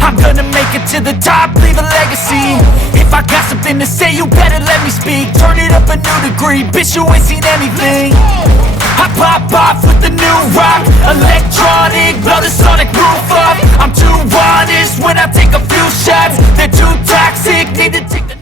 I'm gonna make it to the top, leave a legacy. If I got something to say, you better let me speak. Turn it up a new degree, bitch, you ain't seen anything. I pop off with the new rock, electronic, blow the sonic roof up. I'm too honest when I take a few shots. They're too toxic, need to take the.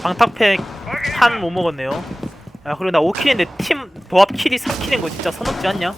방탁팩 한못 먹었네요. 야 그리고 나 5킬인데 팀 도합 킬이 3킬인 거 진짜 선 넘지 않냐?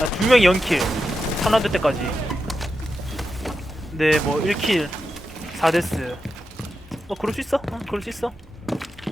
나 두 명이 0킬 3라운드 때까지. 근데 뭐 1킬 4데스. 뭐 그럴 수 있어? 어, 그럴 수 있어.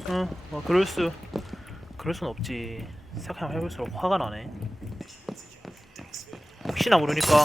응, 뭐 그럴 수 그럴 순 없지. 생각하면 해볼수록 화가 나네. 혹시나 모르니까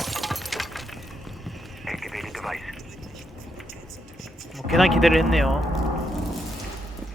뭐 괜한 기대를 했네요.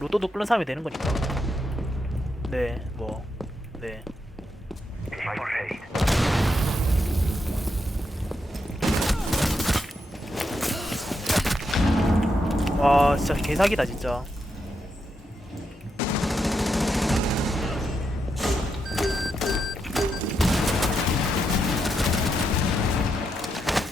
로또도 끄는 사람이 되는 거니까. 네, 뭐, 네. 와, 진짜 개사기다 진짜.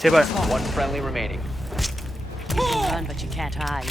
제발. One friendly remaining. You can run, but you can't hide.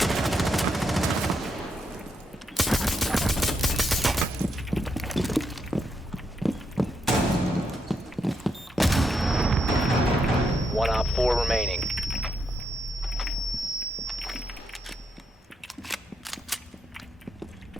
One op four remaining.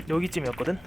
여기쯤이었거든.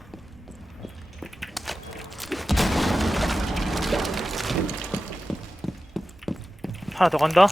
하나 더 간다.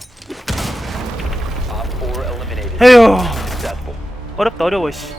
Successful. 어렵다 어려워 씨.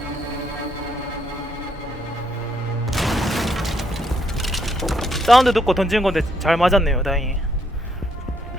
사운드 듣고 던지는 건데 잘 맞았네요, 다행히.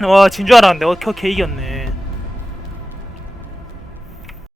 와, 진 줄 알았는데 어, 켜개 이겼네.